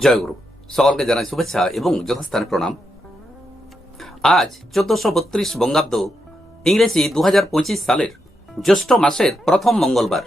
জয়গুরু। সকলকে জানাই শুভেচ্ছা এবং যথাস্থানে প্রণাম। আজ চোদ্দশো বত্রিশ বঙ্গাব্দ ইংরেজি দুহাজার পঁচিশ সালের জ্যৈষ্ঠ মাসের প্রথম মঙ্গলবার।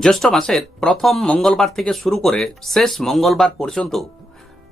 জ্যৈষ্ঠ মাসের প্রথম মঙ্গলবার থেকে শুরু করে শেষ মঙ্গলবার পর্যন্ত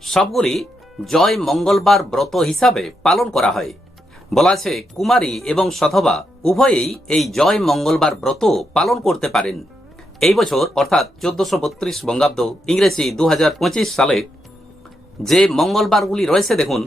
সবগুলি জয় মঙ্গলবার ব্রত হিসাবে পালন করা হয়। বলা আছে, কুমারী এবং সধবা উভয়েই এই জয় মঙ্গলবার ব্রত পালন করতে পারেন। এই বছর, অর্থাৎ চোদ্দশো বত্রিশ বঙ্গাব্দ ইংরেজি দু হাজার পঁচিশ সালে যে মঙ্গলবারগুলি রয়েছে দেখুন,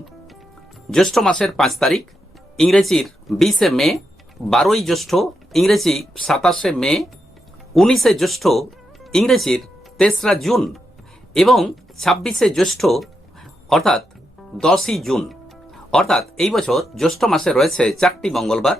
জ্যৈষ্ঠ মাসের পাঁচ তারিখ, ইংরেজির বিশে মে, বারোই জ্যৈষ্ঠ, ইংরেজি সাতাশে মে, উনিশে জ্যৈষ্ঠ, ইংরেজির তেসরা জুন এবং ছাব্বিশে জ্যৈষ্ঠ, অর্থাৎ দশই জুন। অর্থাৎ এই বছর জ্যৈষ্ঠ মাসে রয়েছে চারটি মঙ্গলবার।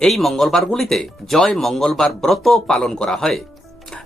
এই মঙ্গলবারগুলিতে জয় মঙ্গলবার ব্রত পালন করা হয়।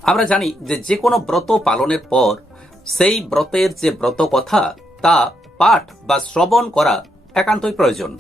আমরা জানি যে যে কোনো ব্রত পালনের পর সেই ব্রতের যে ব্রত কথা, তা পাঠ বা শ্রবণ করা একান্তই প্রয়োজন।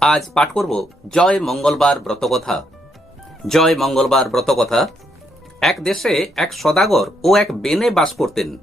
আজ পাঠ করব জয় মঙ্গলবার ব্রতকথা জয় মঙ্গলবার ব্রতকথা এক দেশে এক সদাগর ও এক বেনে বাস করতেন।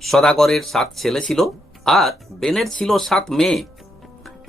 সদাগরের সাত ছেলে ছিল আর বেনের ছিল সাত মেয়ে।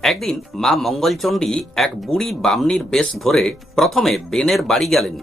একদিন মা মঙ্গলচণ্ডী এক বুড়ি বামনির বেশ ধরে প্রথমে বেনের বাড়ি গেলেন।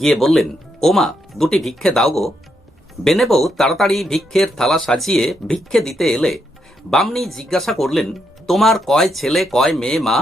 গিয়ে বললেন, ওমা, দুটি ভিক্ষে দাও গো। বেনে বউ তাড়াতাড়ি ভিক্ষের থালা সাজিয়ে ভিক্ষে দিতে এলে বামনি জিজ্ঞাসা করলেন, তোমার কয় ছেলে, কয় মেয়ে মা?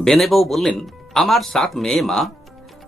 বেনে বউ বললেন, আমার সাত মেয়ে মা,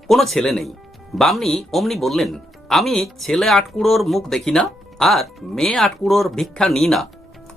কোনো ছেলে নেই। বামনি অমনি বললেন, আমি ছেলে আটকুড়োর মুখ দেখি না, আর মেয়ে আটকুড়োর ভিক্ষা নিই না।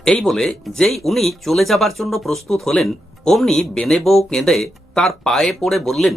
এই বলে যেই উনি চলে যাবার জন্য প্রস্তুত হলেন, অমনি বেনে বউ কেঁদে তার পায়ে পড়ে বললেন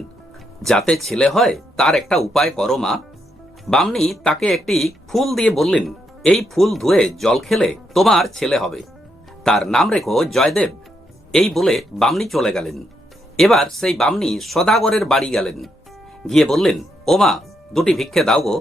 যাতে ছেলে হয়, তার একটা উপায় করো মা। বামনি তাকে একটি ফুল দিয়ে বললেন, এই ফুল ধুয়ে জল খেলে তোমার ছেলে হবে। তার নাম রেখো জয়দেব। এই বলে বামনি চলে গেলেন। এবার সেই বামনি সদাগরের বাড়ি গেলেন। গিয়ে বললেন ওমা দুটি ভিক্ষে দাও গো।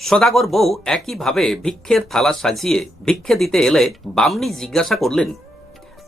সদাগর বউ একইভাবে ভিক্ষের থালা সাজিয়ে ভিক্ষে দিতে এলে বামনি জিজ্ঞাসা করলেন,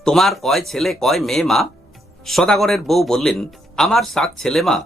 তোমার কয় ছেলে, কয় মেয়ে মা? সদাগরের বউ বললেন, আমার সাত ছেলে মা।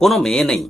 কোনো মেয়ে নেই।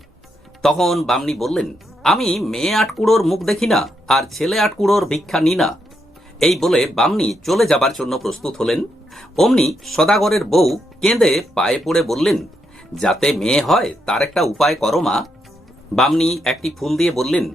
তখন বামনি বললেন, আমি মেয়ে আটকুড়োর মুখ দেখি না, আর ছেলে আটকুড়োর ভিক্ষা নিই না। এই বলে বামনি চলে যাবার জন্য প্রস্তুত হলেন। অমনি সদাগরের বউ কেঁদে পায়ে পড়ে বললেন, যাতে মেয়ে হয়, তার একটা উপায় করো মা। বামনি একটি ফুল দিয়ে বললেন,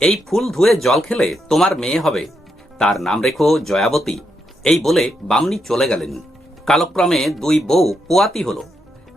এই ফুল ধুয়ে জল খেলে তোমার মেয়ে হবে। তার নাম রেখো জয়াবতী। এই বলে বামনি চলে গেলেন। কালক্রমে দুই বউ পোয়াতি হল।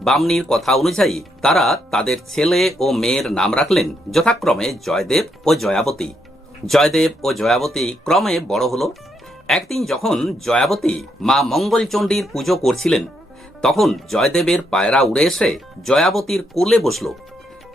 বামনির কথা অনুযায়ী তারা তাদের ছেলে ও মেয়ের নাম রাখলেন যথাক্রমে জয়দেব ও জয়াবতী। জয়দেব ও জয়াবতী ক্রমে বড় হল। একদিন যখন জয়াবতী মা মঙ্গলচণ্ডীর পুজো করছিলেন, তখন জয়দেবের পায়রা উড়ে এসে জয়াবতীর কোলে বসল।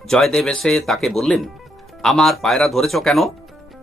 জয়দেব এসে তাকে বললেন, আমার পায়রা ধরেছ কেন?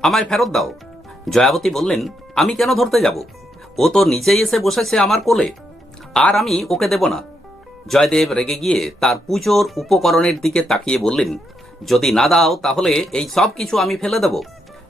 আমায় ফেরত দাও। জয়াবতী বললেন, আমি কেন ধরতে যাব? ও তো নিজেই এসে বসেছে আমার কোলে। আর আমি ওকে দেব না। জয়দেব রেগে গিয়ে তার পুজোর উপকরণের দিকে তাকিয়ে বললেন, যদি না দাও, তাহলে এই সব কিছু আমি ফেলে দেব।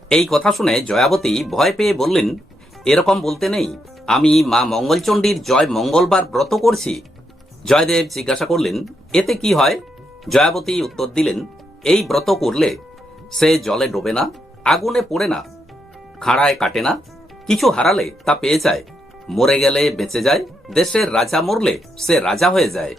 এই কথা শুনে জয়াবতী ভয় পেয়ে বললেন, এরকম বলতে নেই। আমি মা মঙ্গলচণ্ডীর জয় মঙ্গলবার ব্রত করছি। জয়দেব জিজ্ঞাসা করলেন, এতে কি হয়? জয়াবতী উত্তর দিলেন, এই ব্রত করলে সে জলে ডোবে না, আগুনে পড়ে না, খাড়ায় কাটে না, কিছু হারালে তা পেয়ে যায়। মরে গেলে বেঁচে যায় দেশের রাজা মরলে সে রাজা হয়ে যায়।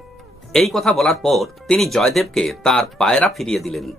এই কথা বলার পর তিনি জয়দেবকে তার পায়রা ফিরিয়ে দিলেন।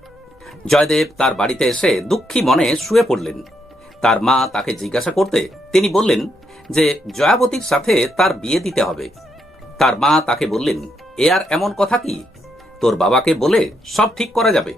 জয়দেব তার বাড়িতে এসে দুঃখী মনে শুয়ে পড়লেন। তার মা তাকে জিজ্ঞাসা করতে তিনি বললেন যে, জয়াবতীর সাথে তার বিয়ে দিতে হবে। তার মা তাকে বললেন, এ আর এমন কথা কি? তোর বাবাকে বলে সব ঠিক করা যাবে।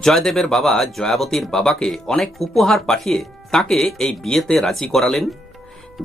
জয়দেবের বাবা জয়াবতীর বাবাকে অনেক উপহার পাঠিয়ে তাকে এই বিয়েতে রাজি করালেন।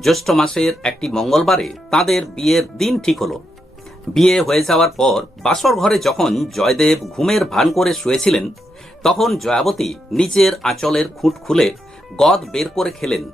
জ্যৈষ্ঠ মাসের একটি মঙ্গলবারে তাদের বিয়ের দিন ঠিক হলো। বিয়ে হয়ে যাওয়ার পর বাসর ঘরে যখন জয়দেব ঘুমের ভান করে শুয়েছিলেন, তখন জয়াবতী নিজের আঁচলের খুঁট খুলে গদ বের করে খেলেন।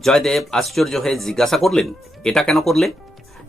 জয়দেব আশ্চর্য হয়ে জিজ্ঞাসা করলেন, এটা কেন করলে?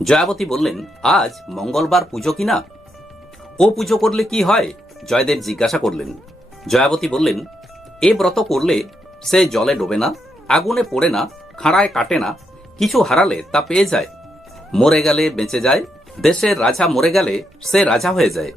জয়াবতী বললেন, আজ মঙ্গলবার পুজো কিনা? ও পুজো করলে কি হয়? জয়দেব জিজ্ঞাসা করলেন। জয়াবতী বললেন, এ ব্রত করলে সে জলে ডোবে না, আগুনে পড়ে না খাড়ায় কাটে না, কিছু হারালে তা পেয়ে যায়। মরে গেলে বেঁচে যায়, দেশের রাজা মরে গেলে সে রাজা হয়ে যায়।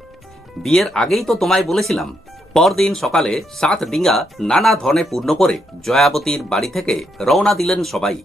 বিয়ের আগেই তো তোমায় বলেছিলাম, পরদিন সকালে সাত ডিঙ্গা নানা ধনে পূর্ণ করে জয়াবতীর বাড়ি থেকে রওনা দিলেন সবাই।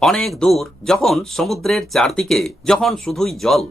অনেক দূর যখন সমুদ্রের চারদিকে, যখন শুধুই জল,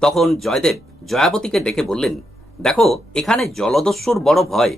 তখন জয়দেব জয়াবতীকে ডেকে বললেন, দেখো, এখানে জলদস্যুর বড় ভয়।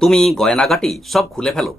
তুমি গয়নাঘাটি সব খুলে ফেলো।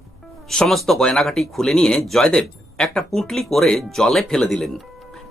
সমস্ত গয়নাঘাটি খুলে নিয়ে জয়দেব একটা পুঁটলি করে জলে ফেলে দিলেন।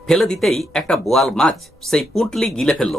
ফেলে দিতেই একটা বোয়াল মাছ সেই পুঁটলি গিলে ফেলল।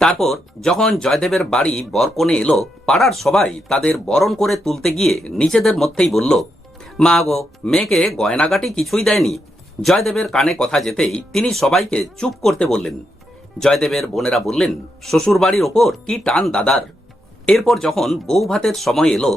তারপর যখন জয়দেবের বাড়ি বরকনে এলো, পাড়ার সবাই তাদের বরণ করে তুলতে গিয়ে নিজেদের মধ্যেই বলল, মা গো, মেয়েকে গয়নাগাটি কিছুই দেয়নি। জয়দেবের কানে কথা যেতেই তিনি সবাইকে চুপ করতে বললেন। জয়দেবের বোনেরা বললেন শ্বশুর বাড়ির ওপর কি টান দাদার? এরপর যখন বউ ভাতের সময় এলো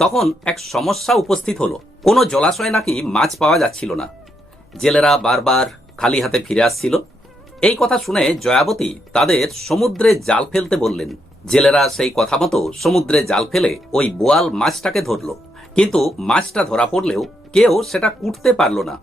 তখন এক সমস্যা উপস্থিত হলো। কোনো জলাশয়ে নাকি মাছ পাওয়া যাচ্ছিল না। জেলেরা বারবার খালি হাতে ফিরে আসছিল। এই কথা শুনে জয়াবতী তাদের সমুদ্রে জাল ফেলতে বললেন। জেলেরা সেই কথা মতো সমুদ্রে জাল ফেলে ওই বোয়াল মাছটাকে ধরল। কিন্তু মাছটা ধরা পড়লেও কেউ সেটা কুটতে পারল না।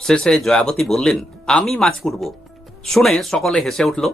শেষে জয়াবতী বললেন, আমি মাছ কুটব। শুনে সকলে হেসে উঠল।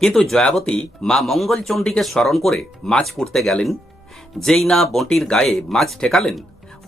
কিন্তু জয়াবতী মা মঙ্গলচণ্ডীকে স্মরণ করে মাছ কুটতে গেলেন। যেই না বঁটির গায়ে মাছ ঠেকালেন,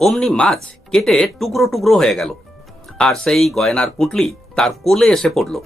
অমনি মাছ কেটে টুকরো টুকরো হয়ে গেল। আর সেই গয়নার পুঁটলি তার কোলে এসে পড়ল।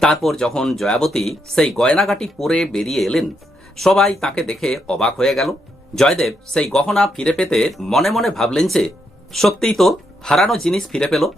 তারপর যখন জয়াবতী সেই গয়নাগাটি পরে বেরিয়ে এলেন, সবাই তাকে দেখে অবাক হয়ে গেল। জয়দেব সেই গহনা ফিরে পেতে মনে মনে ভাবলেন যে, সত্যিই তো হারানো জিনিস ফিরে পেল।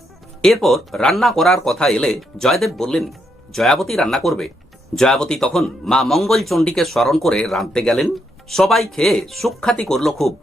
এরপর রান্না করার কথা এলে জয়দেব বললেন, জয়াবতী রান্না করবে। জয়াবতী তখন মা মঙ্গল চণ্ডীকে স্মরণ করে রাঁধতে গেলেন। সবাই খেয়ে সুখ্যাতি করল খুব।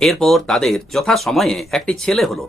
এরপর তাদের যথা সময়ে একটি ছেলে হলো।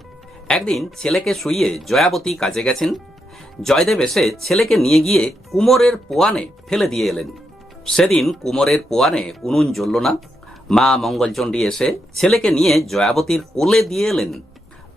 একদিন ছেলেকে শুইয়ে জয়াবতী কাজে গেছেন। জয়দেব এসে ছেলেকে নিয়ে গিয়ে কুমোরের পোয়ানে ফেলে দিয়ে এলেন। সেদিন কুমোরের পোয়ানে উনুন জ্বলল না। মা মঙ্গলচণ্ডী এসে ছেলেকে নিয়ে জয়াবতীর কোলে দিয়ে এলেন।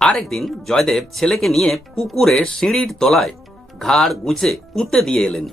আরেকদিন জয়দেব ছেলেকে নিয়ে পুকুরে সিঁড়ির তলায় ঘাড় গুঁজে পুঁতে দিয়ে এলেন।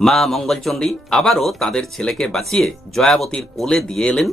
মা মঙ্গলচণ্ডী আবারও তাদের ছেলেকে বাঁচিয়ে জয়াবতীর কোলে দিয়ে এলেন।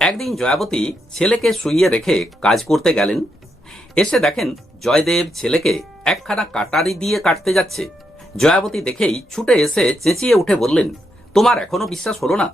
একদিন জয়াবতী ছেলেকে শুইয়ে রেখে কাজ করতে গেলেন। এসে দেখেন জয়দেব ছেলেকে একখানা কাটারি দিয়ে কাটতে যাচ্ছে। জয়াবতী দেখেই ছুটে এসে চেঁচিয়ে উঠে বললেন, তোমার এখনও বিশ্বাস হলো না?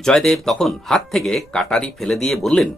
জয়দেব তখন হাত থেকে কাটারি ফেলে দিয়ে বললেন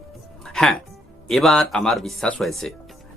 হ্যাঁ এবার আমার বিশ্বাস হয়েছে।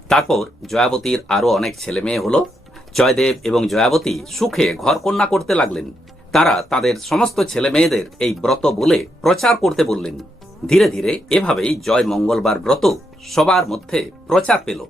তারপর জয়াবতীর আরও অনেক ছেলে মেয়ে হলো। জয়দেব এবং জয়াবতী সুখে ঘরকন্যা করতে লাগলেন। তারা তাদের সমস্ত ছেলে মেয়েদের এই ব্রত বলে প্রচার করতে বললেন। ধীরে ধীরে এভাবেই জয় মঙ্গলবার ব্রত সবার মধ্যে প্রচার পেল।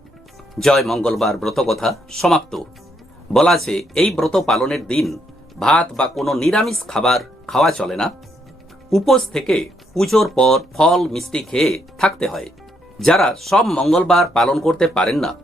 জয় মঙ্গলবার ব্রত কথা সমাপ্ত। বলা আছে, এই ব্রত পালনের দিন ভাত বা কোনো নিরামিষ খাবার খাওয়া চলে না। উপোস থেকে পুজোর পর ফল, মিষ্টি খেয়ে থাকতে হয়। যারা সব মঙ্গলবার পালন করতে পারেন না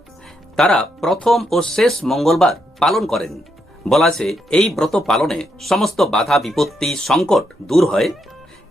তারা প্রথম ও শেষ মঙ্গলবার পালন করেন। বলা আছে, এই ব্রত পালনে সমস্ত বাধা, বিপত্তি, সংকট দূর হয়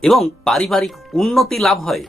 এবং পারিবারিক উন্নতি লাভ হয়।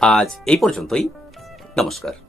আজ এই পর্যন্তই। নমস্কার।